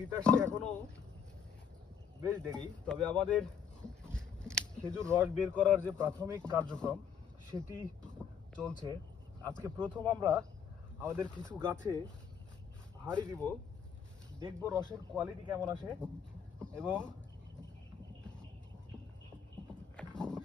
শীত আসছে এখনও বেশ দেরি। তবে আমাদের খেজুর রস বের করার যে প্রাথমিক কার্যক্রম, সেটি চলছে। আজকে প্রথম আমরা আমাদের কিছু গাছে হাড়ি দিব। দেখব রসের কোয়ালিটি কেমন আসে এবং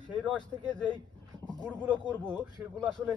সেই রস থেকে যেই গুড়গুলো করব, সেগুলো আসলে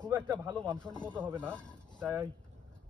খুব একটা ভালো মানসম্মত হবে না। তাই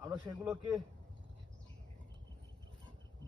আমরা সেগুলোকে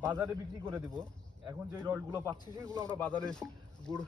বাজারে বিক্রি করে দেব। এখন যে রসগুলো পাচ্ছি সেগুলো আমরা বাজারে গুড়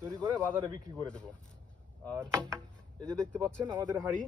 তৈরি করে বাজারে বিক্রি করে দেব। আর এই যে দেখতে পাচ্ছেন আমাদের হাড়ি।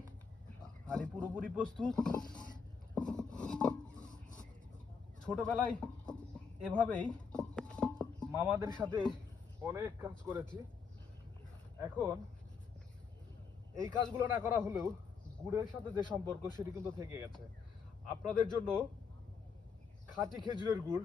হাড়ি পুরোপুরি প্রস্তুত। ছোটবেলায় এভাবেই মামাদের সাথে অনেক কাজ করেছি। এখন এই কাজগুলো না করা হলেও গুড়ের সাথে যে সম্পর্ক সেটি কিন্তু থেকে গেছে। আপনাদের জন্য খাঁটি খেজুরের গুড়,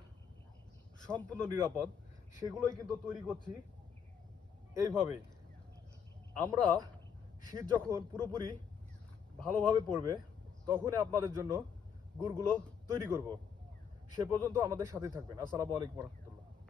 সম্পূর্ণ নিরাপদ। সেগুলোই কিন্তু তৈরি করছি এইভাবে। আমরা শীত যখন পুরোপুরি ভালোভাবে পড়বে, তখনই আপনাদের জন্য গুড়গুলো তৈরি করব। সে পর্যন্ত আমাদের সাথে থাকবেন। আসসালামু আলাইকুম রহমতুল্লাহ।